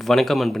வணக்கம் அன்பு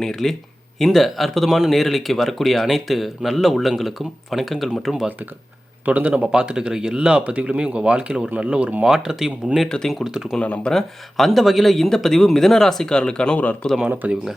இந்த அற்புதமான நேரலைக்கு வரக்கூடிய அனைத்து நல்ல உள்ளங்களுக்கும் வணக்கங்கள் மற்றும் வாழ்த்துக்கள். தொடர்ந்து நம்ம பார்த்துட்டு இருக்கிற எல்லா பதிவுகளுமே உங்கள் வாழ்க்கையில் ஒரு நல்ல ஒரு மாற்றத்தையும் முன்னேற்றத்தையும் கொடுத்துட்ருக்குன்னு நான் நம்புகிறேன் அந்த வகையில் இந்த பதிவு மிதன ராசிக்காரர்களுக்கான ஒரு அற்புதமான பதிவுங்க.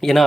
ஏன்னா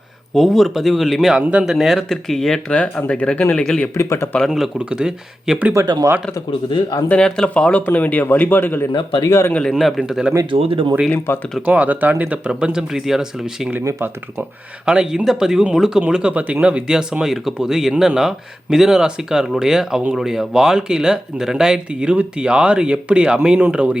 ஒவ்வொரு பதிவுகள்லையுமே அந்தந்த நேரத்திற்கு ஏற்ற அந்த கிரகநிலைகள் எப்படிப்பட்ட பலன்களை கொடுக்குது எப்படிப்பட்ட மாற்றத்தை கொடுக்குது அந்த நேரத்தில் ஃபாலோ பண்ண வேண்டிய வழிபாடுகள் என்ன பரிகாரங்கள் என்ன அப்படின்றது எல்லாமே ஜோதிட முறையிலையும் பார்த்துட்ருக்கோம் அதை தாண்டி இந்த பிரபஞ்சம் ரீதியான சில விஷயங்களையுமே பார்த்துட்ருக்கோம் ஆனால் இந்த பதிவு முழுக்க முழுக்க பார்த்திங்கன்னா வித்தியாசமாக இருக்க போது என்னன்னா மிதன ராசிக்காரர்களுடைய அவங்களுடைய வாழ்க்கையில் இந்த ரெண்டாயிரத்தி இருபத்தி ஆறு எப்படி அமையணுன்ற ஒரு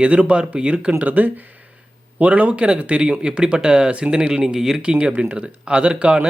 எதிர்பார்ப்பு இருக்குன்றது ஓரளவுக்கு எனக்கு தெரியும் எப்படிப்பட்ட சிந்தனைகள் நீங்கள் இருக்கீங்க அப்படின்றது. அதற்கான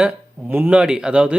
முன்னாடி அதாவது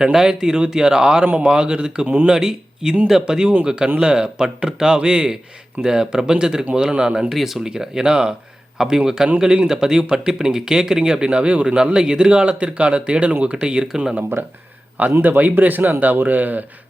ரெண்டாயிரத்தி இருபத்தி ஆறு ஆரம்பமாகிறதுக்கு முன்னாடி இந்த பதிவு உங்கள் கண்ணில் பட்டுட்டாவே இந்த பிரபஞ்சத்திற்கு முதல்ல நான் நன்றியை சொல்லிக்கிறேன். ஏன்னா அப்படி உங்கள் கண்களில் இந்த பதிவு பட்டு இப்போ நீங்கள் கேட்குறீங்க அப்படின்னாவே ஒரு நல்ல எதிர்காலத்திற்கான தேடல் உங்ககிட்ட இருக்குன்னு நான் நம்புகிறேன் அந்த வைப்ரேஷன் அந்த ஒரு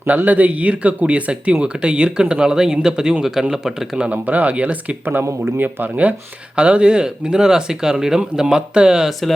நல்லதை ஈர்க்கக்கூடிய சக்தி உங்ககிட்ட இருக்குன்றனால தான் இந்த பதிவு உங்கள் கண்ணில் பட்டிருக்குன்னு நான் நம்புகிறேன் ஆகையால் ஸ்கிப் பண்ணாமல் முழுமையாக பாருங்கள் அதாவது மிதுன ராசிக்காரர்களிடம் இந்த மற்ற சில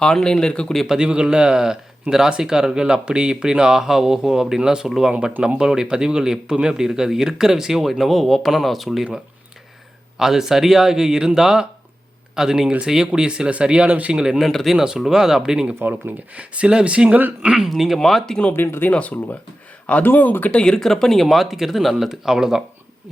ஆன்லைனில் இருக்கக்கூடிய பதிவுகளில் இந்த ராசிக்காரர்கள் அப்படி இப்படின்னு ஆஹா ஓஹோ அப்படின்லாம் சொல்லுவாங்க. பட் நம்மளுடைய பதிவுகள் எப்பவுமே அப்படி இருக்காது. இருக்கிற விஷயம் என்னவோ ஓப்பனாக நான் சொல்லிடுவேன் அது சரியாக இருந்தால் அது நீங்கள் செய்யக்கூடிய சில சரியான விஷயங்கள் என்னன்றதையும் நான் சொல்லுவேன். அதை அப்படியே நீங்கள் ஃபாலோ பண்ணுங்க. சில விஷயங்கள் நீங்கள் மாற்றிக்கணும் அப்படின்றதையும் நான் சொல்லுவேன். அதுவும் உங்ககிட்ட இருக்கிறப்ப நீங்கள் மாற்றிக்கிறது நல்லது. அவ்வளோதான்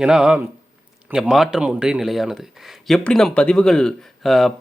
ஏன்னா இங்கே மாற்றம் ஒன்றே நிலையானது. எப்படி நம் பதிவுகள்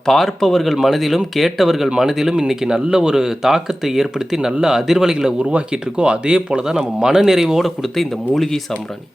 பார்ப்பவர்கள் மனதிலும் கேட்டவர்கள் மனதிலும் இன்றைக்கி நல்ல ஒரு தாக்கத்தை ஏற்படுத்தி நல்ல அதிர்வலைகளை உருவாக்கிட்டு இருக்கோ அதே போல தான் நம்ம மனநிறைவோடு கொடுத்த இந்த மூலிகை சாம்பிராணி.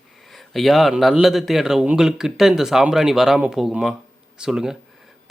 ஐயா நல்லது தேடுற உங்களுக்கிட்ட இந்த சாம்பிராணி வராமல் போகுமா? சொல்லுங்கள்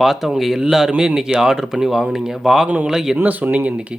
பார்த்தவங்க எல்லாருமே இன்றைக்கி ஆர்டர் பண்ணி வாங்கினீங்க. வாங்கினவங்களாம் என்ன சொன்னீங்க இன்றைக்கி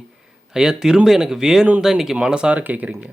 ஐயா திரும்ப எனக்கு வேணும்னு தான் இன்றைக்கி மனசார கேட்குறீங்க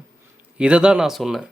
இதை தான் நான் சொன்னேன்.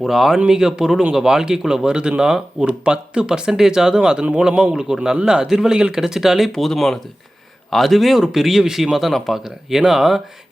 ஒரு ஆன்மீக பொருள் உங்கள் வாழ்க்கைக்குள்ளே வருதுன்னா ஒரு பத்து பர்சன்டேஜாவது அதன் மூலமாக உங்களுக்கு ஒரு நல்ல அதிர்வலைகள் கிடைச்சிட்டாலே போதுமானது. அதுவே ஒரு பெரிய விஷயமாக தான் நான் பார்க்குறேன் ஏன்னா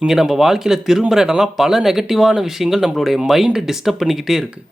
இங்கே நம்ம வாழ்க்கையில் திரும்புகிற இடம்லாம் பல நெகட்டிவான விஷயங்கள் நம்மளுடைய மைண்டு டிஸ்டர்ப் பண்ணிக்கிட்டே இருக்குது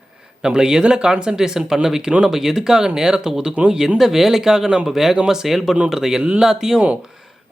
நம்மளை எதில் கான்சன்ட்ரேஷன் பண்ண வைக்கணும் நம்ம எதுக்காக நேரத்தை ஒதுக்கணும் எந்த வேலைக்காக நம்ம வேகமாக செயல்படணுன்றதை எல்லாத்தையும்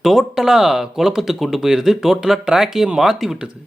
டோட்டலாக குழப்பத்துக்கு கொண்டு போயிடுது டோட்டலாக ட்ராக்கையே மாற்றி விட்டுது.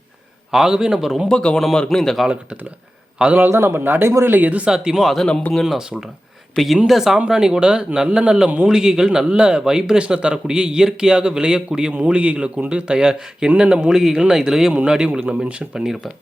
ஆகவே நம்ம ரொம்ப கவனமாக இருக்கணும் இந்த காலகட்டத்தில். அதனால தான் நம்ம நடைமுறையில் எது சாத்தியமோ அதை நம்புங்கன்னு நான் சொல்கிறேன் இப்போ இந்த சாம்பிராணி கூட நல்ல நல்ல மூலிகைகள் நல்ல வைப்ரேஷனை தரக்கூடிய இயற்கையாக விளையக்கூடிய மூலிகைகளை கொண்டு தயார் என்னென்ன மூலிகைகள் நான் இதுலேயே முன்னாடி உங்களுக்கு நான் மென்ஷன் பண்ணியிருப்பேன்.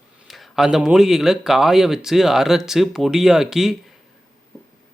அந்த மூலிகைகளை காய வச்சு அரைச்சு பொடியாக்கி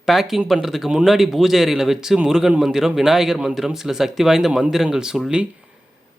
பேக்கிங் பண்ணுறதுக்கு முன்னாடி பூஜை அறையில் வச்சு முருகன் மந்திரம் விநாயகர் மந்திரம் சில சக்தி வாய்ந்த மந்திரங்கள் சொல்லி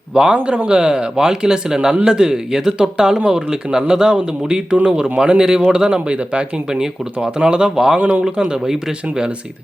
வாங்குறவங்க வாழ்க்கையில் சில நல்லது எது தொட்டாலும் அவர்களுக்கு நல்லதாக வந்து முடியட்டும்னு ஒரு மனநிறைவோடு தான் நம்ம இதை பேக்கிங் பண்ணியே கொடுத்தோம். அதனால தான் வாங்கினவங்களுக்கும் அந்த வைப்ரேஷன் வேலை செய்யுது.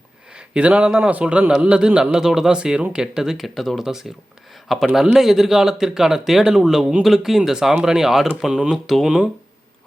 இதனால தான் நான் சொல்கிறேன் நல்லது நல்லதோடு தான் சேரும் கெட்டது கெட்டதோடு தான் சேரும். அப்போ நல்ல எதிர்காலத்திற்கான தேடல் உள்ள உங்களுக்கு இந்த சாம்பிராணி ஆர்டர் பண்ணணும்னு தோணும்.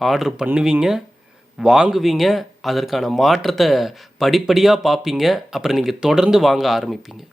ஆர்டர் பண்ணுவீங்க வாங்குவீங்க அதற்கான மாற்றத்தை படிப்படியாக பார்ப்பீங்க அப்புறம் நீங்கள் தொடர்ந்து வாங்க ஆரம்பிப்பீங்க.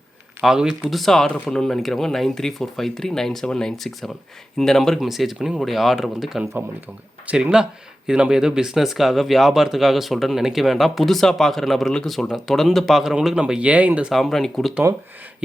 ஆகவே புதுசாக ஆர்டர் பண்ணணும்னு நினைக்கிறவங்க nine three four five three nine seven nine six seven இந்த நம்பருக்கு மெசேஜ் பண்ணி உங்களுடைய ஆர்டர் வந்து கன்ஃபார்ம் பண்ணிக்கோங்க. சரிங்களா? இது நம்ம ஏதோ பிஸ்னஸ்க்காக வியாபாரத்துக்காக சொல்கிறேன்னு நினைக்க வேண்டாம். புதுசாக பார்க்குற நபர்களுக்கு சொல்கிறேன் தொடர்ந்து பார்க்குறவங்களுக்கு நம்ம ஏன் இந்த சாம்பிராணி கொடுத்தோம்?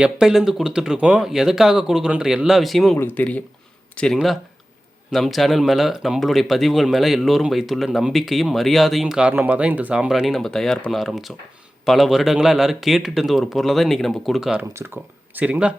எப்போலேருந்து கொடுத்துட்ருக்கோம் எதுக்காக கொடுக்குறோன்ற எல்லா விஷயமும் உங்களுக்கு தெரியும். சரிங்களா? நம் சேனல் மேலே நம்மளுடைய பதிவுகள் மேலே எல்லோரும் வைத்துள்ள நம்பிக்கையும் மரியாதையும் காரணமாக தான் இந்த சாம்பிராணி நம்ம தயார் பண்ண ஆரம்பித்தோம் பல வருடங்களாக எல்லோரும் கேட்டுட்டு இருந்த ஒரு பொருளை தான் இன்றைக்கி நம்ம கொடுக்க ஆரம்பிச்சிருக்கோம். சரிங்களா?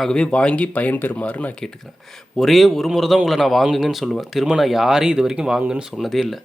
ஆகவே வாங்கி பயன்பெறுமாறு நான் கேட்டுக்கிறேன். ஒரே ஒரு முறை தான் உங்களை நான் வாங்குங்கன்னு சொல்லுவேன். திரும்ப நான் யாரையும் இது வரைக்கும் வாங்குன்னு சொன்னதே இல்லை.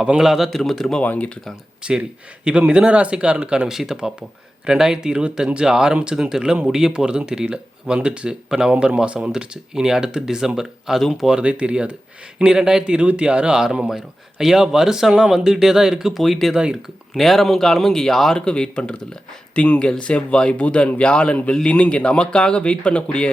அவங்களா தான் திரும்ப திரும்ப வாங்கிட்டு இருக்காங்க. சரி. இப்போ மிதன ராசிக்காரர்களுக்கான விஷயத்தை பார்ப்போம். ரெண்டாயிரத்தி இருபத்தஞ்சு ஆரம்பிச்சதும் தெரியல முடிய போகிறதும் தெரியல. வந்துடுச்சு. இப்போ நவம்பர் மாதம் வந்துடுச்சு. இனி அடுத்து டிசம்பர். அதுவும் போகிறதே தெரியாது. இனி ரெண்டாயிரத்தி இருபத்தி ஆறு ஆரம்பமாயிரும். ஐயா வருஷம்லாம் வந்துக்கிட்டே தான் இருக்குது போயிட்டே தான் இருக்குது நேரமும் காலமும் இங்கே யாருக்கும் வெயிட் பண்ணுறதில்ல திங்கள் செவ்வாய் புதன் வியாழன் வெள்ளின்னு இங்கே நமக்காக வெயிட் பண்ணக்கூடிய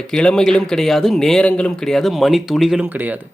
கிழமைகளும் கிடையாது நேரங்களும் கிடையாது மணி துளிகளும் கிடையாது.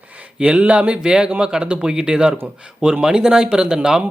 எல்லாமே வேகமாக கடந்து போய்கிட்டே தான் இருக்கும். ஒரு மனிதனாய் பிறந்த நாம்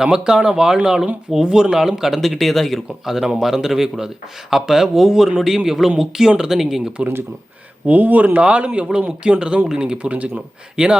நமக்கான வாழ்நாளும் ஒவ்வொரு நாளும் கடந்துக்கிட்டே தான் இருக்கும். அதை நம்ம மறந்துடவே கூடாது. அப்போ ஒவ்வொரு நொடியும் எவ்வளோ முக்கியன்றதை நீங்கள் இங்கே புரிஞ்சுக்கணும். ஒவ்வொரு நாளும் எவ்வளோ முக்கியன்றதை உங்களுக்கு நீங்கள் புரிஞ்சுக்கணும். ஏன்னா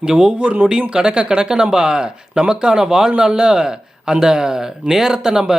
இங்கே ஒவ்வொரு நொடியும் கடக்க கடக்க நம்ம நமக்கான வாழ்நாளில் அந்த நேரத்தை நம்ம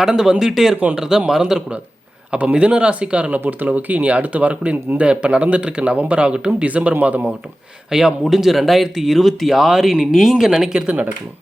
கடந்து வந்துகிட்டே இருக்கோன்றதை மறந்துடக்கூடாது. அப்போ மிதுன ராசிக்காரர்களை பொறுத்தளவுக்கு இனி அடுத்து வரக்கூடிய இந்த இப்போ நடந்துகிட்ருக்க நவம்பர் ஆகட்டும் டிசம்பர் மாதம் ஆகட்டும். ஐயா முடிஞ்சு ரெண்டாயிரத்தி இருபத்தி ஆறு இனி நீங்கள் நினைக்கிறது நடக்கணும்.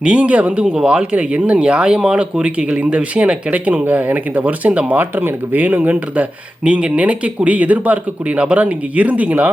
நீங்கள் வந்து உங்கள் வாழ்க்கையில் என்ன நியாயமான கோரிக்கைகள் இந்த விஷயம் எனக்கு கிடைக்கணுங்க எனக்கு இந்த வருஷம் இந்த மாற்றம் எனக்கு வேணுங்கன்றத நீங்கள் நினைக்கக்கூடிய எதிர்பார்க்கக்கூடிய நபராக நீங்கள் இருந்தீங்கன்னா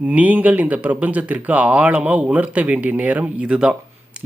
நீங்கள் இந்த பிரபஞ்சத்திற்கு ஆழமாக உணர்த்த வேண்டிய நேரம் இதுதான்.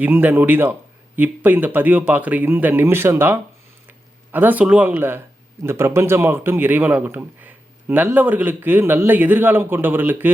இந்த நொடி தான் இப்போ இந்த பதிவை பார்க்குற இந்த நிமிஷம்தான் அதான் சொல்லுவாங்கள்ல இந்த பிரபஞ்சமாகட்டும் இறைவனாகட்டும் நல்லவர்களுக்கு நல்ல எதிர்காலம் கொண்டவர்களுக்கு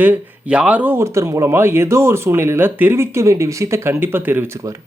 யாரோ ஒருத்தர் மூலமாக ஏதோ ஒரு சூழ்நிலையில் தெரிவிக்க வேண்டிய விஷயத்தை கண்டிப்பாக தெரிவிச்சிருவார்.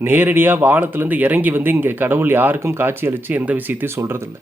நேரடியாக வானத்துலேருந்து இறங்கி வந்து இங்கே கடவுள் யாருக்கும் காட்சி அளித்து எந்த விஷயத்தையும் சொல்கிறதில்ல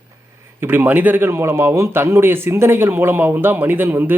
இப்படி மனிதர்கள் மூலமாகவும் தன்னுடைய சிந்தனைகள் மூலமாகவும் தான் மனிதன் வந்து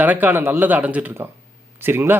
தனக்கான நல்லதை அடைஞ்சிட்டு இருக்கான் சரிங்களா?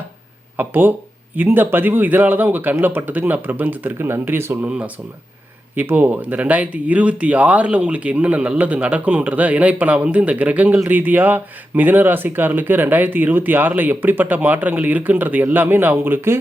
அப்போது இந்த பதிவு இதனால தான் உங்கள் கண்ணில் பட்டதுக்கு நான் பிரபஞ்சத்திற்கு நன்றியை சொல்லணும்னு நான் சொன்னேன். இப்போது இந்த ரெண்டாயிரத்தி இருபத்தி ஆறில் உங்களுக்கு என்னென்ன நல்லது நடக்கணுன்றத ஏன்னா இப்போ நான் வந்து இந்த கிரகங்கள் ரீதியாக மிதன ராசிக்காரர்களுக்கு ரெண்டாயிரத்தி இருபத்தி ஆறில் எப்படிப்பட்ட மாற்றங்கள் இருக்குன்றது எல்லாமே நான் உங்களுக்கு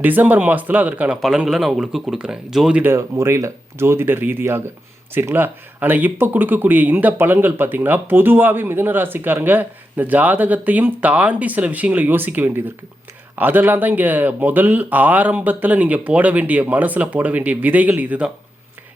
டிசம்பர் மாதத்தில் அதற்கான பலன்களை நான் உங்களுக்கு கொடுக்குறேன் ஜோதிட முறையில் ஜோதிட ரீதியாக. சரிங்களா? ஆனால் இப்போ கொடுக்கக்கூடிய இந்த பலன்கள் பார்த்தீங்கன்னா பொதுவாகவே மிதன ராசிக்காரங்க இந்த ஜாதகத்தையும் தாண்டி சில விஷயங்களை யோசிக்க வேண்டியது இருக்குது அதெல்லாம் தான் இங்கே முதல் ஆரம்பத்தில் நீங்கள் போட வேண்டிய மனசில் போட வேண்டிய விதைகள் இதுதான்.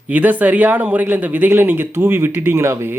இதை சரியான முறையில் இந்த விதைகளை நீங்கள் தூவி விட்டுட்டீங்கனாவே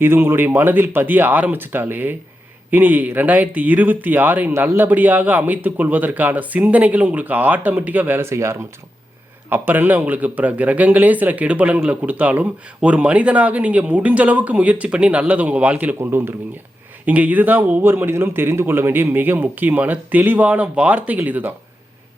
இது உங்களுடைய மனதில் பதிய ஆரம்பிச்சிட்டாலே இனி ரெண்டாயிரத்தி இருபத்தி ஆறை நல்லபடியாக அமைத்து கொள்வதற்கான சிந்தனைகள் உங்களுக்கு ஆட்டோமேட்டிக்காக வேலை செய்ய ஆரம்பிச்சிடும் அப்புறம் என்ன உங்களுக்கு பிற கிரகங்களே சில கெடுபலன்களை கொடுத்தாலும் ஒரு மனிதனாக நீங்கள் முடிஞ்ச அளவுக்கு முயற்சி பண்ணி நல்லதை உங்கள் வாழ்க்கையில் கொண்டு வந்துடுவீங்க இங்கே இதுதான் ஒவ்வொரு மனிதனும் தெரிந்து கொள்ள வேண்டிய மிக முக்கியமான தெளிவான வார்த்தைகள் இதுதான்.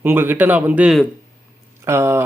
உங்கள்கிட்ட நான் வந்து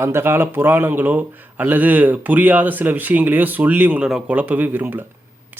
அந்த கால புராணங்களோ அல்லது புரியாத சில விஷயங்களையோ சொல்லி உங்களை நான் குழப்பவே விரும்பல.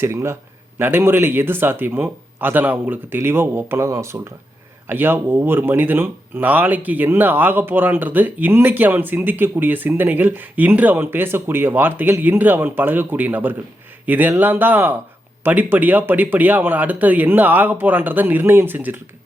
சரிங்களா? நடைமுறையில் எது சாத்தியமோ அதை நான் உங்களுக்கு தெளிவாக ஓப்பனாக நான் சொல்கிறேன் ஐயா ஒவ்வொரு மனிதனும் நாளைக்கு என்ன ஆக போகிறான்றது இன்றைக்கி அவன் சிந்திக்கக்கூடிய சிந்தனைகள் இன்று அவன் பேசக்கூடிய வார்த்தைகள் இன்று அவன் பழகக்கூடிய நபர்கள். இதெல்லாம் தான் படிப்படியாக படிப்படியாக அவன் அடுத்தது என்ன ஆக போகிறான்றதை நிர்ணயம் செஞ்சிட்ருக்கு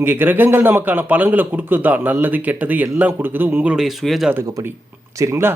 இங்கே கிரகங்கள் நமக்கான பலன்களை கொடுக்குது தான். நல்லது கெட்டது எல்லாம் கொடுக்குது உங்களுடைய சுயஜாதகப்படி. சரிங்களா?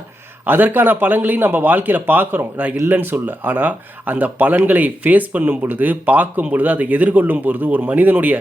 அதற்கான பலன்களையும் நம்ம வாழ்க்கையில் பார்க்குறோம். நான் இல்லைன்னு சொல்ல. ஆனால் அந்த பலன்களை ஃபேஸ் பண்ணும் பொழுது பார்க்கும் பொழுது அதை எதிர்கொள்ளும் பொழுது ஒரு மனிதனுடைய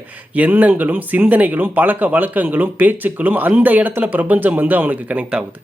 எண்ணங்களும் சிந்தனைகளும் பழக்க வழக்கங்களும் பேச்சுக்களும் அந்த இடத்துல பிரபஞ்சம் வந்து அவனுக்கு கனெக்ட் ஆகுது.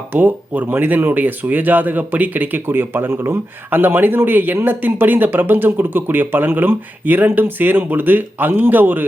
அப்போது ஒரு மனிதனுடைய சுயஜாதகப்படி கிடைக்கக்கூடிய பலன்களும் அந்த மனிதனுடைய எண்ணத்தின்படி இந்த பிரபஞ்சம் கொடுக்கக்கூடிய பலன்களும் இரண்டும் சேரும் பொழுது அங்கே ஒரு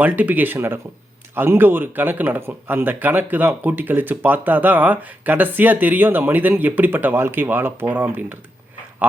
மல்டிபிகேஷன் நடக்கும். அங்கே ஒரு கணக்கு நடக்கும். அந்த கணக்கு தான் கூட்டி கழித்து பார்த்தா தான் கடைசியாக தெரியும் அந்த மனிதன் எப்படிப்பட்ட வாழ்க்கை வாழ போகிறான் அப்படின்றது.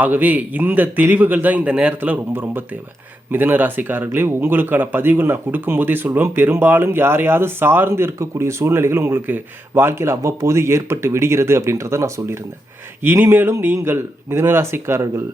ஆகவே இந்த தெளிவுகள் தான் இந்த நேரத்தில் ரொம்ப ரொம்ப தேவை. மிதன ராசிக்காரர்களே உங்களுக்கான பதிவுகள் நான் கொடுக்கும்போதே சொல்லுவேன் பெரும்பாலும் யாரையாவது சார்ந்து இருக்கக்கூடிய சூழ்நிலைகள் உங்களுக்கு வாழ்க்கையில் அவ்வப்போது ஏற்பட்டு விடுகிறது அப்படின்றத நான் சொல்லியிருந்தேன். இனிமேலும் நீங்கள் மிதன ராசிக்காரர்கள்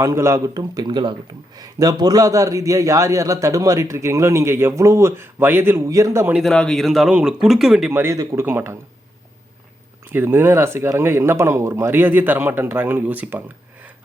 ஆண்களாகட்டும் பெண்களாகட்டும். இந்த பொருளாதார ரீதியாக யார் யாரெல்லாம் தடுமாறிட்டு இருக்கிறீங்களோ நீங்கள் எவ்வளவு வயதில் உயர்ந்த மனிதனாக இருந்தாலும் உங்களுக்கு கொடுக்க வேண்டிய மரியாதை கொடுக்க மாட்டாங்க. இது மிதுன என்னப்பா நம்ம ஒரு மரியாதையை தரமாட்டேன்றாங்கன்னு யோசிப்பாங்க.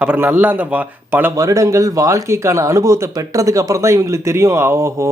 அப்புறம் நல்லா அந்த வா பல வருடங்கள் வாழ்க்கைக்கான அனுபவத்தை பெற்றதுக்கு அப்புறம் தான் இவங்களுக்கு தெரியும் ஓஹோ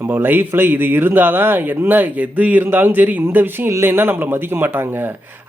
நம்ம லைஃப்பில் இது இருந்தால் தான் என்ன எது இருந்தாலும் சரி இந்த விஷயம் இல்லைன்னா நம்மளை மதிக்க மாட்டாங்க.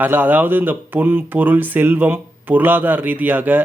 அதில் அதாவது இந்த பொன் பொருள் செல்வம் பொருளாதார ரீதியாக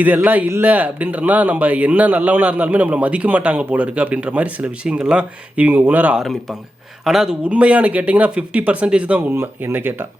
இதெல்லாம் இல்லை அப்படின்றனா நம்ம என்ன நல்லவனாக இருந்தாலுமே நம்மளை மதிக்க மாட்டாங்க போல இருக்குது அப்படின்ற மாதிரி சில விஷயங்கள்லாம் இவங்க உணர ஆரம்பிப்பாங்க. ஆனால் அது உண்மையானு கேட்டிங்கன்னா ஃபிஃப்டி பர்சன்டேஜ் தான் உண்மை என்ன கேட்டால்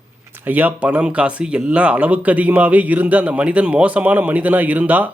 ஐயா பணம் காசு எல்லாம் அளவுக்கு அதிகமாகவே இருந்து அந்த மனிதன் மோசமான மனிதனாக இருந்தால்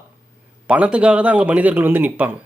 பணத்துக்காக தான் அங்கே மனிதர்கள் வந்து நிற்பாங்க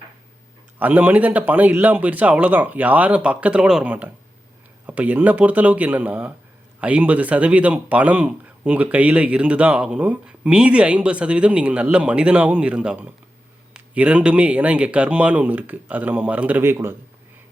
அந்த மனிதன்ட்ட பணம் இல்லாமல் போயிடுச்சா அவ்வளோதான் யாரும் பக்கத்தில் கூட வர மாட்டாங்க அப்போ என்னை பொறுத்தளவுக்கு என்னென்னா ஐம்பது சதவீதம் பணம் உங்கள் கையில் இருந்து தான் ஆகணும். மீதி ஐம்பது சதவீதம் நீங்கள் நல்ல மனிதனாகவும் இருந்தாகணும். இரண்டுமே ஏன்னா இங்கே கர்மான்னு ஒன்று இருக்குது அதை நம்ம மறந்துடவே கூடாது.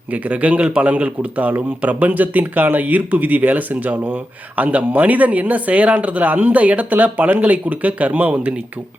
இங்கே கிரகங்கள் பலன்கள் கொடுத்தாலும் பிரபஞ்சத்திற்கான ஈர்ப்பு விதி வேலை செஞ்சாலும் அந்த மனிதன் என்ன செய்கிறான்றதில் அந்த இடத்துல பலன்களை கொடுக்க கர்மா வந்து நிற்கும்.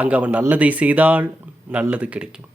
அங்கே அவன் நல்லதை செய்தால் நல்லது கிடைக்கும்.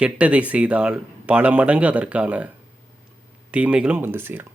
கெட்டதை செய்தால் பல மடங்கு அதற்கான தீமைகளும் வந்து சேரும்.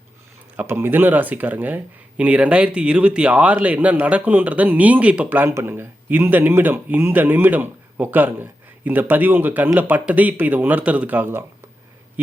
அப்போ மிதுன ராசிக்காரங்க இனி ரெண்டாயிரத்தி இருபத்தி ஆறில் என்ன நடக்கணுன்றதை நீங்கள் இப்போ பிளான் பண்ணுங்கள் இந்த நிமிடம் இந்த நிமிடம் உட்காருங்க. இந்த பதிவு உங்கள் கண்ணில் பட்டதே இப்போ இதை உணர்த்துறதுக்காக தான்.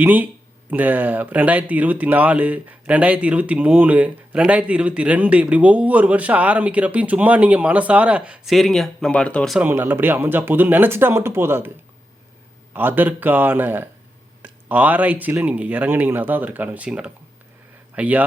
இனி இந்த ரெண்டாயிரத்தி இருபத்தி நாலு ரெண்டாயிரத்தி இருபத்தி மூணு ரெண்டாயிரத்தி இருபத்தி ரெண்டு இப்படி ஒவ்வொரு வருஷம் ஆரம்பிக்கிறப்பையும் சும்மா நீங்கள் மனசார சரிங்க நம்ம அடுத்த வருஷம் நமக்கு நல்லபடியாக அமைஞ்சா போதும்னு நினச்சிட்டா மட்டும் போதாது. அதற்கான ஆராய்ச்சியில் நீங்கள் இறங்குனீங்கன்னா தான் அதற்கான விஷயம் நடக்கும். ஐயா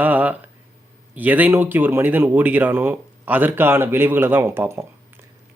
எதை நோக்கி ஒரு மனிதன் ஓடுகிறானோ அதற்கான விளைவுகளை தான் அவன் பார்ப்பான்.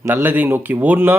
நல்லதை நோக்கி ஓடினா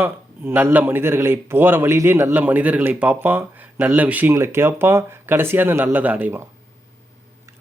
நல்ல மனிதர்களை போகிற வழியிலே நல்ல மனிதர்களை பார்ப்பான் நல்ல விஷயங்களை கேட்பான் கடைசியாக அந்த நல்லதை அடைவான்.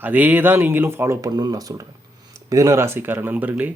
அதே தான் நீங்களும் ஃபாலோ பண்ணணும்னு நான் சொல்கிறேன் மிதனராசிக்கார நண்பர்களே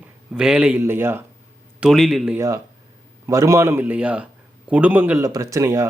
வேலை இல்லையா? தொழில் இல்லையா? வருமானம் இல்லையா? குடும்பங்களில் பிரச்சனையா?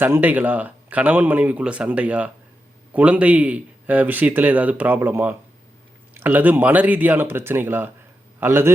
சண்டைகளா? கணவன் மனைவிக்குள்ள சண்டையா? குழந்தை விஷயத்தில் ஏதாவது ப்ராப்ளமா அல்லது மன ரீதியான பிரச்சனைகளா? அல்லது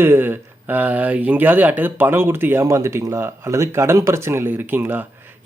எங்கேயாவது யார்ட்டையாவது பணம் கொடுத்து ஏமாந்துட்டீங்களா? அல்லது கடன் பிரச்சனையில் இருக்கீங்களா?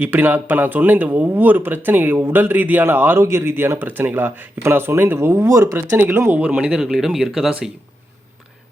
இப்படி நான் இப்போ நான் சொன்ன இந்த ஒவ்வொரு பிரச்சனை உடல் ரீதியான ஆரோக்கிய ரீதியான பிரச்சனைகளா? இப்போ நான் சொன்ன இந்த ஒவ்வொரு பிரச்சனைகளும் ஒவ்வொரு மனிதர்களிடம் இருக்க தான் செய்யும்.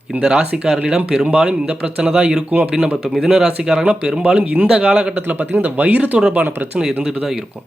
இந்த ராசிக்காரர்களிடம் பெரும்பாலும் இந்த பிரச்சனை தான் இருக்கும் அப்படின்னு நம்ம இப்போ மிதன ராசிக்காரங்கன்னா பெரும்பாலும் இந்த காலகட்டத்தில் பார்த்திங்கன்னா இந்த வயிறு தொடர்பான பிரச்சனை இருந்துட்டு தான் இருக்கும்.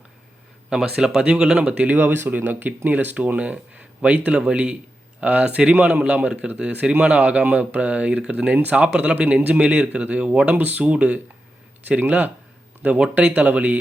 நம்ம சில பதிவுகளில் நம்ம தெளிவாகவே சொல்லியிருந்தோம். கிட்னியில் ஸ்டோனு வயிற்றில் வலி செரிமானம் இல்லாமல் இருக்கிறது செரிமானம் ஆகாமல் இருக்கிறது நெஞ்சு சாப்பிட்றதுல அப்படியே நெஞ்சு மேலே இருக்கிறது உடம்பு சூடு சரிங்களா? இந்த ஒற்றை தலைவலி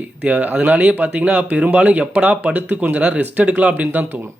அதனாலேயே பார்த்தீங்கன்னா பெரும்பாலும் எப்படா படுத்து கொஞ்ச நேரம் ரெஸ்ட் எடுக்கலாம் அப்படின்னு தான் தோணும்.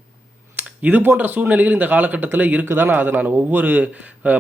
இது போன்ற சூழ்நிலைகள் இந்த காலகட்டத்தில் இருக்குதான் நான் அதை நான் ஒவ்வொரு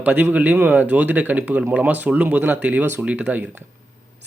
பதிவுகள்லையும் ஜோதிட கணிப்புகள் மூலமாக சொல்லும்போது நான் தெளிவாக சொல்லிட்டு தான் இருக்கேன்.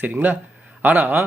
சரிங்களா? ஆனால்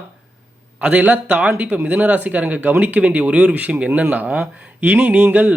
அதையெல்லாம் தாண்டி இப்போ மிதனராசிக்காரங்க கவனிக்க வேண்டிய ஒரே ஒரு விஷயம் என்னென்னா இனி நீங்கள்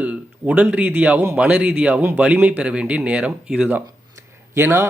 உடல் ரீதியாகவும் மன ரீதியாகவும் வலிமை பெற வேண்டிய நேரம் இதுதான். ஏன்னா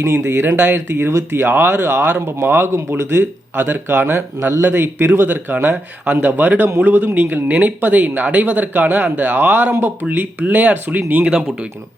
இனி இந்த இரண்டாயிரத்தி இருபத்தி ஆறு ஆரம்பமாகும் பொழுது அதற்கான நல்லதை பெறுவதற்கான அந்த வருடம் முழுவதும் நீங்கள் நினைப்பதை அடைவதற்கான அந்த ஆரம்ப புள்ளி பிள்ளையார் சொல்லி நீங்கள் தான் போட்டு வைக்கணும்.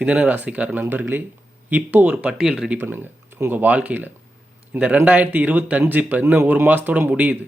மிதனராசிக்கார நண்பர்களே இப்போ ஒரு பட்டியல் ரெடி பண்ணுங்கள் உங்கள் வாழ்க்கையில் இந்த ரெண்டாயிரத்தி இருபத்தஞ்சு இப்போ இன்னும் ஒரு மாதத்தோட முடியுது.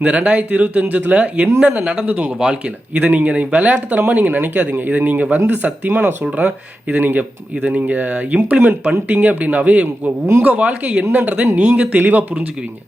இந்த ரெண்டாயிரத்தி இருபத்தஞ்சில் என்னென்ன நடந்தது உங்கள் வாழ்க்கையில்? இதை நீங்கள் விளையாட்டுத்தனமாக நீங்கள் நினைக்காதீங்க. இதை நீங்கள் வந்து சத்தியமாக நான் சொல்கிறேன் இதை நீங்கள் இதை நீங்கள் இம்ப்ளிமெண்ட் பண்ணிட்டீங்க அப்படின்னாவே உங்கள் உங்கள் வாழ்க்கை என்னன்றதை நீங்கள் தெளிவாக புரிஞ்சுக்குவீங்க.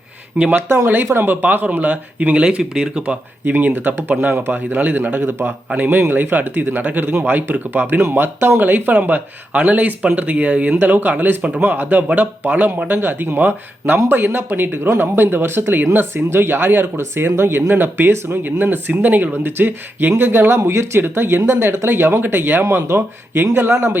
இங்கே மற்றவங்க லைஃப்பை நம்ம பார்க்குறோம்ல இவங்க லைஃப் இப்படி இருக்குப்பா இவங்க இந்த தப்பு பண்ணாங்கப்பா இதனால் இது நடக்குதுப்பா அனைமே இவங்க லைஃப்பில் அடுத்து இது நடக்கிறதுக்கும் வாய்ப்பு இருக்குப்பா அப்படின்னு மற்றவங்க லைஃப்பை நம்ம அனலைஸ் பண்ணுறது எந்த அளவுக்கு அனலைஸ் பண்ணுறோமோ அதை விட பல மடங்கு அதிகமாக நம்ம என்ன பண்ணிட்டு இருக்கிறோம் நம்ம இந்த வருஷத்தில் என்ன செஞ்சோம் யார் யார் கூட சேர்ந்தோம் என்னென்ன பேசணும் என்னென்ன சிந்தனைகள் வந்துச்சு எங்கெங்கெல்லாம் முயற்சி எடுத்தோம் எந்தெந்த இடத்துல எவங்கிட்ட ஏமாந்தோம் எங்கெல்லாம் நம்ம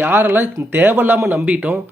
யாரெல்லாம் தேவையில்லாமல் நம்பிட்டோம்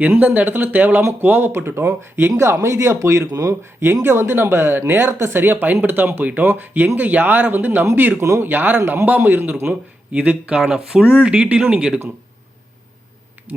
எந்தெந்த இடத்துல தேவையில்லாமல் கோவப்பட்டுட்டோம் எங்கே அமைதியாக போயிருக்கணும் எங்கே வந்து நம்ம நேரத்தை சரியாக பயன்படுத்தாமல் போயிட்டோம் எங்கே யாரை வந்து நம்பி இருக்கணும் யாரை நம்பாமல் இருந்திருக்கணும் இதுக்கான ஃபுல் டீட்டெயிலும் நீங்கள் எடுக்கணும்.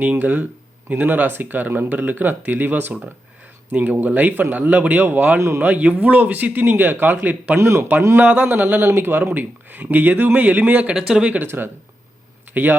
நீங்கள் மிதுனராசிக்கார நண்பர்களுக்கு நான் தெளிவாக சொல்கிறேன் நீங்கள் உங்கள் லைஃப்பை நல்லபடியாக வாழணும்னா எவ்வளோ விஷயத்தையும் நீங்கள் கால்குலேட் பண்ணணும். பண்ணால் தான் அந்த நல்ல நிலைமைக்கு வர முடியும். இங்கே எதுவுமே எளிமையாக கிடைச்சிடவே கிடைச்சிடாது. ஐயா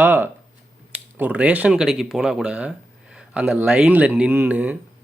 ஒரு ரேஷன் கடைக்கு போனால் கூட அந்த லைனில் நின்று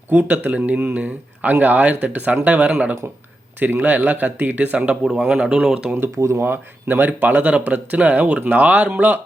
கூட்டத்தில் நின்று அங்கே ஆயிரத்தெட்டு சண்டை வேறு நடக்கும். சரிங்களா? எல்லாம் கத்திக்கிட்டு சண்டை போடுவாங்க. நடுவில் ஒருத்தன் வந்து பூதுவான். இந்த மாதிரி பலதர பிரச்சனை. ஒரு நார்மலாக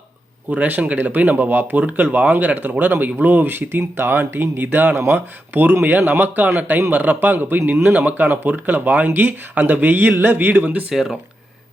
ஒரு ரேஷன் கடையில் போய் நம்ம வா பொருட்கள் வாங்குற இடத்துல கூட நம்ம இவ்வளோ விஷயத்தையும் தாண்டி நிதானமாக பொறுமையாக நமக்கான டைம் வர்றப்ப அங்கே போய் நின்று நமக்கான பொருட்களை வாங்கி அந்த வெயிலில் வீடு வந்து சேர்றோம்.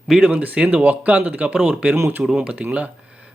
வீடு வந்து சேர்ந்து உக்காந்ததுக்கப்புறம் ஒரு பெருமூச்சு விடுவோம் பார்த்தீங்களா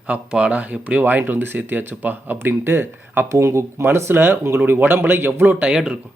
அப்பாடா எப்படியோ வாங்கிட்டு வந்து சேர்த்தியாச்சுப்பா அப்படின்ட்டு அப்போது உங்கள் மனசில் உங்களுடைய உடம்புல எவ்வளோ டயர்ட் இருக்கும்?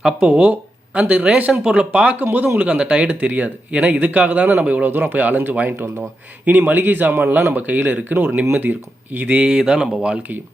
அப்போது அந்த ரேஷன் பொருளை பார்க்கும்போது உங்களுக்கு அந்த டயர்டு தெரியாது. ஏன்னா இதுக்காக தானே நம்ம இவ்வளோ தூரம் போய் அலைஞ்சு வாங்கிட்டு வந்தோம். இனி மளிகை சாமான்லாம் நம்ம கையில் இருக்குன்னு ஒரு நிம்மதி இருக்கும். இதே தான் நம்ம வாழ்க்கையும்.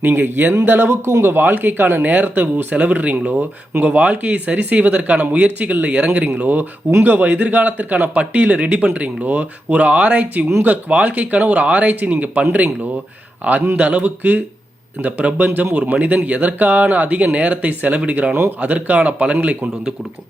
நீங்கள் எந்த அளவுக்கு உங்கள் வாழ்க்கைக்கான நேரத்தை செலவிடுறீங்களோ உங்கள் வாழ்க்கையை சரி செய்வதற்கான முயற்சிகளில் இறங்குறீங்களோ உங்கள் எதிர்காலத்திற்கான பட்டியலை ரெடி பண்ணுறீங்களோ ஒரு ஆராய்ச்சி உங்கள் வாழ்க்கைக்கான ஒரு ஆராய்ச்சி நீங்கள் பண்ணுறீங்களோ அந்த அளவுக்கு இந்த பிரபஞ்சம் ஒரு மனிதன் எதற்கான அதிக நேரத்தை செலவிடுகிறானோ அதற்கான பலன்களை கொண்டு வந்து கொடுக்கும்.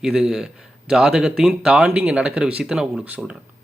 இது ஜாதகத்தையும் தாண்டி இங்கே நடக்கிற விஷயத்தை நான் உங்களுக்கு சொல்கிறேன்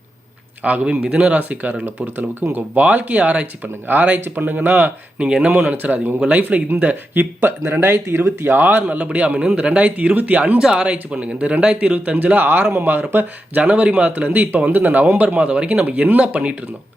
ஆகவே மிதுன ராசிக்காரர்களை பொறுத்தளவுக்கு உங்கள் வாழ்க்கையை ஆராய்ச்சி பண்ணுங்கள் ஆராய்ச்சி பண்ணுங்கன்னா நீங்கள் என்னமோ நினச்சிடாதீங்க. உங்கள் லைஃப்பில் இந்த இப்போ இந்த ரெண்டாயிரத்தி இருபத்தி ஆறு நல்லபடியாக அமையணும். இந்த ரெண்டாயிரத்தி இருபத்தி அஞ்சு ஆராய்ச்சி பண்ணுங்கள் இந்த ரெண்டாயிரத்தி இருபத்தஞ்சில் ஆரம்பமாகிறப்ப ஜனவரி மாதத்துலேருந்து இப்போ வந்து இந்த நவம்பர் மாதம் வரைக்கும் நம்ம என்ன பண்ணிகிட்டு இருந்தோம்?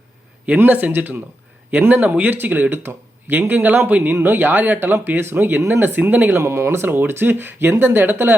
என்ன செஞ்சுட்டு இருந்தோம்? என்னென்ன முயற்சிகளை எடுத்தோம்? எங்கெங்கெல்லாம் போய் நின்னோம்? யார் யார்ட்டெல்லாம் பேசணும்? என்னென்ன சிந்தனைகள் நம்ம மனசில் ஓடிச்சு? எந்தெந்த இடத்துல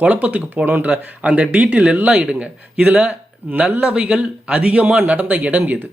குழப்பத்துக்கு போனோன்ற அந்த டீட்டெயில் எல்லாம் எடுங்க. இதில் நல்லவைகள் அதிகமாக நடந்த இடம் எது?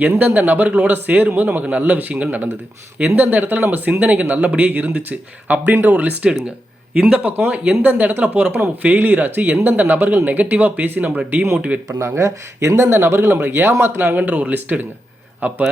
எந்தெந்த நபர்களோட சேரும்போது நமக்கு நல்ல விஷயங்கள் நடந்தது. எந்தெந்த இடத்துல நம்ம சிந்தனைகள் நல்லபடியாக இருந்துச்சு அப்படின்ற ஒரு லிஸ்ட் எடுங்க. இந்த பக்கம் எந்தெந்த இடத்துல போகிறப்ப நம்ம ஃபெயிலியர் ஆச்சு எந்தெந்த நபர்கள் நெகட்டிவாக பேசி நம்மளை டீமோட்டிவேட் பண்ணாங்க எந்தெந்த நபர்கள் நம்மளை ஏமாத்தினாங்கன்ற ஒரு லிஸ்ட் எடுங்க. அப்போ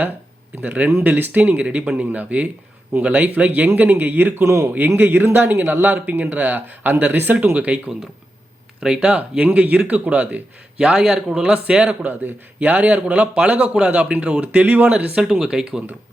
இந்த ரெண்டு லிஸ்ட்டையும் நீங்கள் ரெடி பண்ணிங்கனாவே உங்கள் லைஃப்பில் எங்கே நீங்கள் இருக்கணும் எங்கே இருந்தால் நீங்கள் நல்லா இருப்பீங்கன்ற அந்த ரிசல்ட் உங்கள் கைக்கு வந்துடும் ரைட்டா? எங்கே இருக்கக்கூடாது. யார் யார் கூடலாம் சேரக்கூடாது. யார் யார் கூடலாம் பழகக்கூடாது அப்படின்ற ஒரு தெளிவான ரிசல்ட் உங்கள் கைக்கு வந்துடும்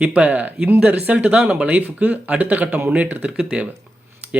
இப்போ இந்த ரிசல்ட்டு தான் நம்ம லைஃபுக்கு அடுத்த கட்ட முன்னேற்றத்திற்கு தேவை.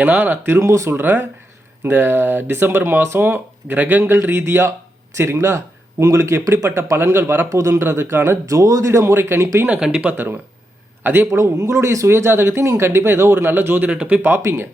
ஏன்னா நான் திரும்பவும் சொல்கிறேன் இந்த டிசம்பர் மாதம் கிரகங்கள் ரீதியாக சரிங்களா? உங்களுக்கு எப்படிப்பட்ட பலன்கள் வரப்போகுதுன்றதுக்கான ஜோதிட முறை கணிப்பையும் நான் கண்டிப்பாக தருவேன். அதே போல் உங்களுடைய சுயஜாதகத்தையும் நீங்கள் கண்டிப்பாக ஏதோ ஒரு நல்ல ஜோதிடத்தை போய் பார்ப்பீங்க.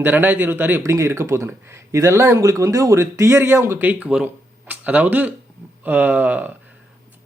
இந்த ரெண்டாயிரத்தி இருபத்தாறு எப்படிங்க இருக்க போகுதுன்னு. இதெல்லாம் உங்களுக்கு வந்து ஒரு தியரியாக உங்கள் கைக்கு வரும். அதாவது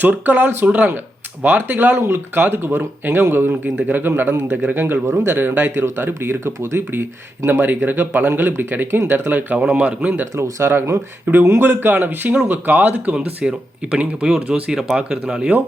சொற்களால் சொல்கிறாங்க வார்த்தைகளால் உங்களுக்கு காதுக்கு வரும். எங்கே உங்களுக்கு இந்த கிரகம் நடந்த இந்த கிரகங்கள் வரும். இந்த ரெண்டாயிரத்தி இருபத்தாறு இப்படி இருக்க போகுது. இப்படி இந்த மாதிரி கிரக பலன்கள் இப்படி கிடைக்கும். இந்த இடத்துல கவனமாக இருக்கணும். இந்த இடத்துல உஷாராகணும். இப்படி உங்களுக்கான விஷயங்கள் உங்கள் காதுக்கு வந்து சேரும். இப்போ நீங்கள் போய் ஒரு ஜோசியரை பார்க்கறதுனாலையோ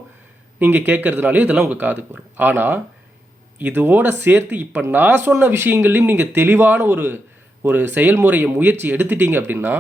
நீங்கள் கேட்கறதுனாலையோ இதெல்லாம் உங்கள் காதுக்கு வரும். ஆனால் இதோட சேர்த்து இப்போ நான் சொன்ன விஷயங்கள்லையும் நீங்கள் தெளிவான ஒரு ஒரு செயல்முறையை முயற்சி எடுத்துட்டீங்க அப்படின்னா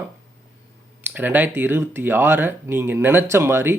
ரெண்டாயிரத்தி இருபத்தி ஆறை நீங்கள் நினச்ச மாதிரி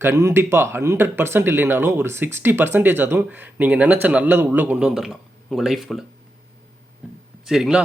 கண்டிப்பாக ஹண்ட்ரட் பர்சன்ட் இல்லைனாலும் ஒரு சிக்ஸ்டி பர்சன்டேஜ் அதுவும் நீங்கள் நினச்ச நல்லது உள்ளே கொண்டு வந்துடலாம் உங்கள் லைஃப்குள்ளே சரிங்களா?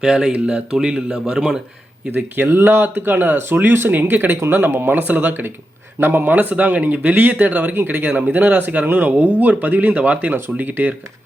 வேலை இல்லை தொழில் இல்லை வருமானம் இதுக்கு எல்லாத்துக்கான சொல்யூஷன் எங்கே கிடைக்கும்னா நம்ம மனசில் தான் கிடைக்கும். நம்ம மனசு தாங்க நீங்கள் வெளியே தேடுற வரைக்கும் கிடைக்காது. நம்ம மிதனராசிக்காரங்களும் நான் ஒவ்வொரு பதிவுலையும் இந்த வார்த்தையை நான் சொல்லிக்கிட்டே இருக்கேன்.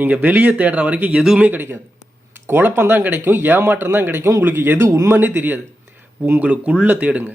நீங்கள் வெளியே தேடுற வரைக்கும் எதுவுமே கிடைக்காது. குழப்பம் தான் கிடைக்கும் ஏமாற்றம் தான் கிடைக்கும். உங்களுக்கு எது உண்மைன்னே தெரியாது. உங்களுக்குள்ளே தேடுங்க.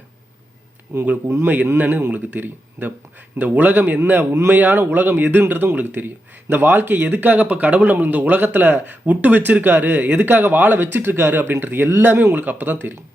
உங்களுக்கு உண்மை என்னன்னு உங்களுக்கு தெரியும். இந்த இந்த உலகம் என்ன உண்மையான உலகம் எதுன்றது உங்களுக்கு தெரியும். இந்த வாழ்க்கையை எதுக்காக இப்போ கடவுள் நம்ம இந்த உலகத்தில் விட்டு வச்சிருக்காரு எதுக்காக வாழ வச்சிட்ருக்காரு அப்படின்றது எல்லாமே உங்களுக்கு அப்போ தான் தெரியும்.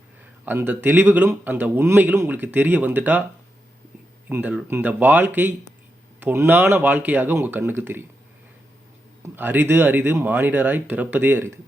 அந்த தெளிவுகளும் அந்த உண்மைகளும் உங்களுக்கு தெரிய வந்துட்டால் இந்த இந்த வாழ்க்கை பொன்னான வாழ்க்கையாக உங்கள் கண்ணுக்கு தெரியும். அரிது அரிது மானிடராய் பிறப்பதே அரிது.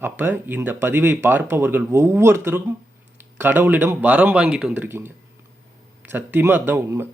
அப்போ இந்த பதிவை பார்ப்பவர்கள் ஒவ்வொருத்தரும் கடவுளிடம் வரம் வாங்கிட்டு வந்திருக்கீங்க. சத்தியமாக அதுதான் உண்மை.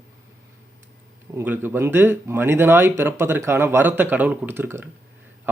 உங்களுக்கு வந்து மனிதனாய் பிறப்பதற்கான வரத்தை கடவுள் கொடுத்துருக்காரு.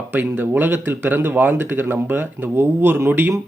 அப்போ இந்த உலகத்தில் பிறந்து வாழ்ந்துட்டு இருக்கிற நம்ம இந்த ஒவ்வொரு நொடியும்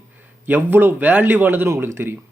எவ்வளோ வேல்யூவானதுன்னு உங்களுக்கு தெரியும்.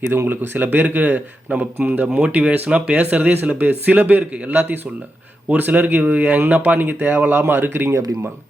இது உங்களுக்கு சில பேருக்கு நம்ம இந்த மோட்டிவேஷனாக பேசுகிறதே சில பேர் சில பேருக்கு எல்லாத்தையும் சொல்ல. ஒரு சிலருக்கு என்னப்பா நீங்கள் தேவையில்லாமல் அறுக்கிறீங்க அப்படிம்பாங்க.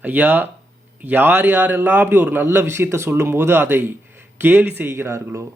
ஐயா யார் யாரெல்லாம் அப்படி ஒரு நல்ல விஷயத்தை சொல்லும்போது அதை கேலி செய்கிறார்களோ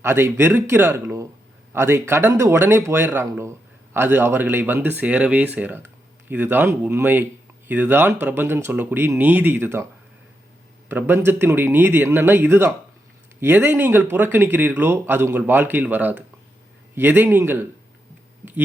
அதை வெறுக்கிறார்களோ அதை கடந்து உடனே போயிடுறாங்களோ அது அவர்களை வந்து சேரவே சேராது. இதுதான் உண்மை. இதுதான் பிரபஞ்சம் சொல்லக்கூடிய நீதி இதுதான். பிரபஞ்சத்தினுடைய நீதி என்னன்னா இதுதான். எதை நீங்கள் புறக்கணிக்கிறீர்களோ அது உங்கள் வாழ்க்கையில் வராது. எதை நீங்கள்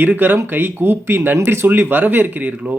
இருகரம் கை கூப்பி நன்றி சொல்லி வரவேற்கிறீர்களோ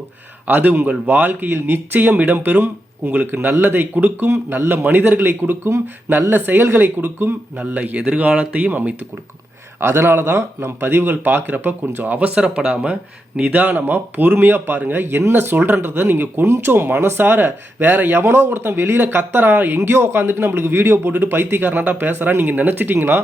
அது உங்கள் வாழ்க்கையில் நிச்சயம் இடம்பெறும். உங்களுக்கு நல்லதை கொடுக்கும் நல்ல மனிதர்களை கொடுக்கும் நல்ல செயல்களை கொடுக்கும் நல்ல எதிர்காலத்தையும் அமைத்து கொடுக்கும். அதனால தான் நம் பதிவுகள் பார்க்குறப்ப கொஞ்சம் அவசரப்படாமல் நிதானமாக பொறுமையாக பாருங்கள் என்ன சொல்கிறன்றதை நீங்கள் கொஞ்சம் மனசார வேறு எவனோ ஒருத்தன் வெளியில் கத்துறான் எங்கேயோ உட்காந்துட்டு நம்மளுக்கு வீடியோ போட்டுட்டு பைத்தியக்காரனாட்டா பேசுகிறான் நீங்கள் நினச்சிட்டிங்கன்னா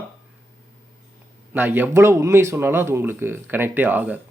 நான் எவ்வளோ உண்மை சொன்னாலும் அது உங்களுக்கு கனெக்டே ஆகாது.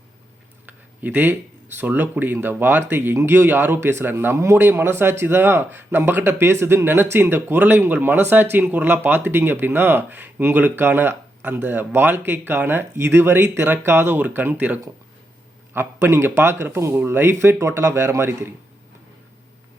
இதே சொல்லக்கூடிய இந்த வார்த்தை எங்கேயோ யாரோ பேசலை. நம்முடைய மனசாட்சி தான் நம்மக்கிட்ட பேசுதுன்னு நினச்சி இந்த குரலை உங்கள் மனசாட்சியின் குரலாக பார்த்துட்டீங்க அப்படின்னா உங்களுக்கான அந்த வாழ்க்கைக்கான இதுவரை திறக்காத ஒரு கண் திறக்கும். அப்போ நீங்கள் பார்க்குறப்ப உங்கள் லைஃபே டோட்டலாக வேறு மாதிரி தெரியும்.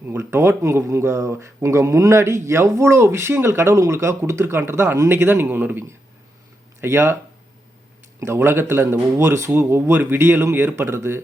உங்கள் டோட் உங்கள் உங்கள் உங்கள் முன்னாடி எவ்வளோ விஷயங்கள் கடவுள் உங்களுக்காக கொடுத்துருக்கான்றதை அன்னைக்கு தான் நீங்கள் உணர்வீங்க. ஐயா இந்த உலகத்தில் இந்த ஒவ்வொரு சூ ஒவ்வொரு விடியலும் ஏற்படுறது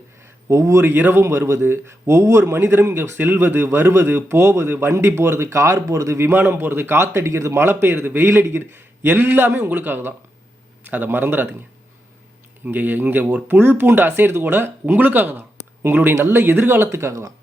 ஒவ்வொரு இரவும் வருவது ஒவ்வொரு மனிதரும் இங்கே செல்வது வருவது போவது வண்டி போகிறது கார் போகிறது விமானம் போகிறது காற்றடிக்கிறது மழை பெய்யுறது வெயில் அடிக்கிறது எல்லாமே உங்களுக்காக தான் அதை மறந்துடாதீங்க இங்கே இங்கே ஒரு புல் பூண்டு அசைகிறது கூட உங்களுக்காக தான். உங்களுடைய நல்ல எதிர்காலத்துக்காக தான்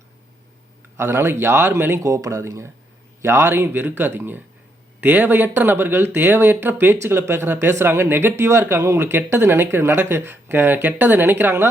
அதனால் யார் மேலேயும் கோவப்படாதீங்க. யாரையும் வெறுக்காதீங்க. தேவையற்ற நபர்கள் தேவையற்ற பேச்சுக்களை பேசுகிற பேசுகிறாங்க நெகட்டிவாக இருக்காங்க. உங்களுக்கு கெட்டது நினைக்க நடக்க கெட்டதை நினைக்கிறாங்கன்னா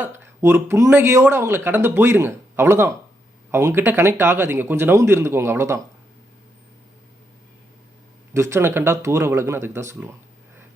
ஒரு புன்னகையோடு அவங்கள கடந்து போயிருங்க. அவ்வளோதான் அவங்கக்கிட்ட கனெக்ட் ஆகாதீங்க. கொஞ்சம் நவுந்து இருந்துக்கோங்க. அவ்வளோதான் துஷ்டனை கண்டா தூர விலகுன்னு அதுக்கு தான் சொல்லுவாங்க.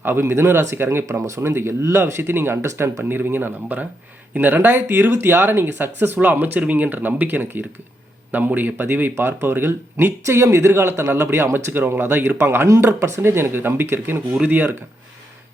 அவள் மிதன ராசிக்காரங்க. இப்போ நம்ம சொன்ன இந்த எல்லா விஷயத்தையும் நீங்கள் அண்டர்ஸ்டாண்ட் பண்ணிடுவீங்கன்னு நான் நம்புகிறேன் இந்த ரெண்டாயிரத்தி இருபத்தி ஆறை நீங்கள் சக்ஸஸ்ஃபுல்லாக அமைச்சிருவீங்கன்ற நம்பிக்கை எனக்கு இருக்குது நம்முடைய பதிவை பார்ப்பவர்கள் நிச்சயம் எதிர்காலத்தை நல்லபடியாக அமைச்சுக்கிறவங்களாக தான் இருப்பாங்க. ஹண்ட்ரட் பர்சன்டேஜ் எனக்கு நம்பிக்கை இருக்குது எனக்கு உறுதியாக இருக்கேன்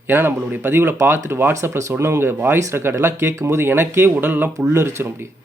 ஏன்னா நம்மளுடைய பதிவில் பார்த்துட்டு வாட்ஸ்அப்பில் சொன்னவங்க வாய்ஸ் ரெக்கார்டெல்லாம் கேட்கும்போது எனக்கே உடலெல்லாம் புல்லரிச்சிடும் முடியும்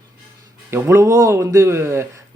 எவ்வளவோ வந்து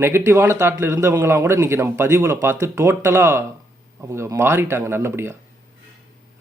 நெகட்டிவான தாட்டில் இருந்தவங்களாம் கூட இன்றைக்கி நம்ம பதிவில் பார்த்து டோட்டலாக அவங்க மாறிட்டாங்க நல்லபடியாக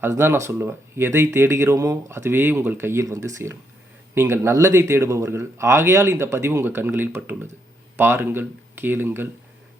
அதுதான் நான் சொல்லுவேன். எதை தேடுகிறோமோ அதுவே உங்கள் கையில் வந்து சேரும். நீங்கள் நல்லதை தேடுபவர்கள் ஆகையால் இந்த பதிவு உங்கள் கண்களில் பட்டுள்ளது. பாருங்கள் கேளுங்கள்.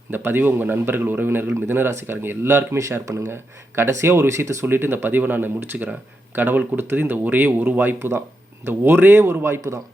இந்த பதிவை உங்கள் நண்பர்கள் உறவினர்கள் மிதனராசிக்காரங்க எல்லாருக்குமே ஷேர் பண்ணுங்கள் கடைசியாக ஒரு விஷயத்தை சொல்லிவிட்டு இந்த பதிவை நான் முடிச்சுக்கிறேன். கடவுள் கொடுத்தது இந்த ஒரே ஒரு வாய்ப்பு தான். இந்த ஒரே ஒரு வாய்ப்பு தான்.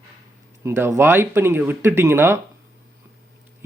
இந்த வாய்ப்பை நீங்கள் விட்டுட்டீங்கன்னா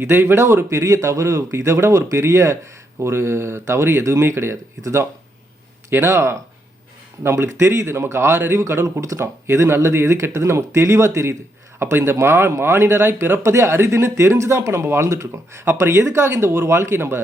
இதை விட ஒரு பெரிய தவறு இதை விட ஒரு பெரிய ஒரு தவறு எதுவுமே கிடையாது. இதுதான். ஏன்னா நம்மளுக்கு தெரியுது. நமக்கு ஆறு அறிவு கடவுள் கொடுத்துட்டான். எது நல்லது எது கெட்டது நமக்கு தெளிவாக தெரியுது. அப்போ இந்த மா மானிடராய் பிறப்பதே அரிதுன்னு தெரிஞ்சு தான் இப்போ நம்ம வாழ்ந்துட்டுருக்கோம். அப்புறம் எதுக்காக இந்த ஒரு வாழ்க்கையை நம்ம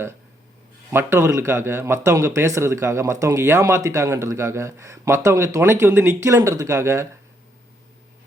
மற்றவர்களுக்காக மற்றவங்க பேசுகிறதுக்காக மற்றவங்க ஏமாத்திட்டாங்கன்றதுக்காக மற்றவங்க துணைக்கு வந்து நிற்கலன்றதுக்காக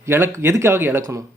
இழக்கு எதுக்காக இழக்கணும்?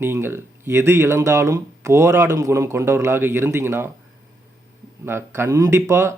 நீங்கள் எது இழந்தாலும் போராடும் குணம் கொண்டவர்களாக இருந்தீங்கன்னா நான் கண்டிப்பாக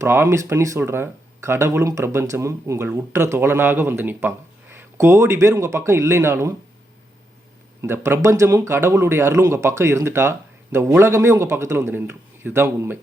ப்ராமிஸ் பண்ணி சொல்கிறேன் கடவுளும் பிரபஞ்சமும் உங்கள் உற்ற தோழனாக வந்து நிற்பாங்க. கோடி பேர் உங்கள் பக்கம் இல்லைனாலும் இந்த பிரபஞ்சமும் கடவுளுடைய அருளும் உங்கள் பக்கம் இருந்துட்டா இந்த உலகமே உங்கள் பக்கத்தில் வந்து நின்றும். இதுதான் உண்மை.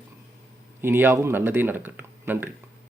இனியாவும் நல்லதே நடக்கட்டும். நன்றி.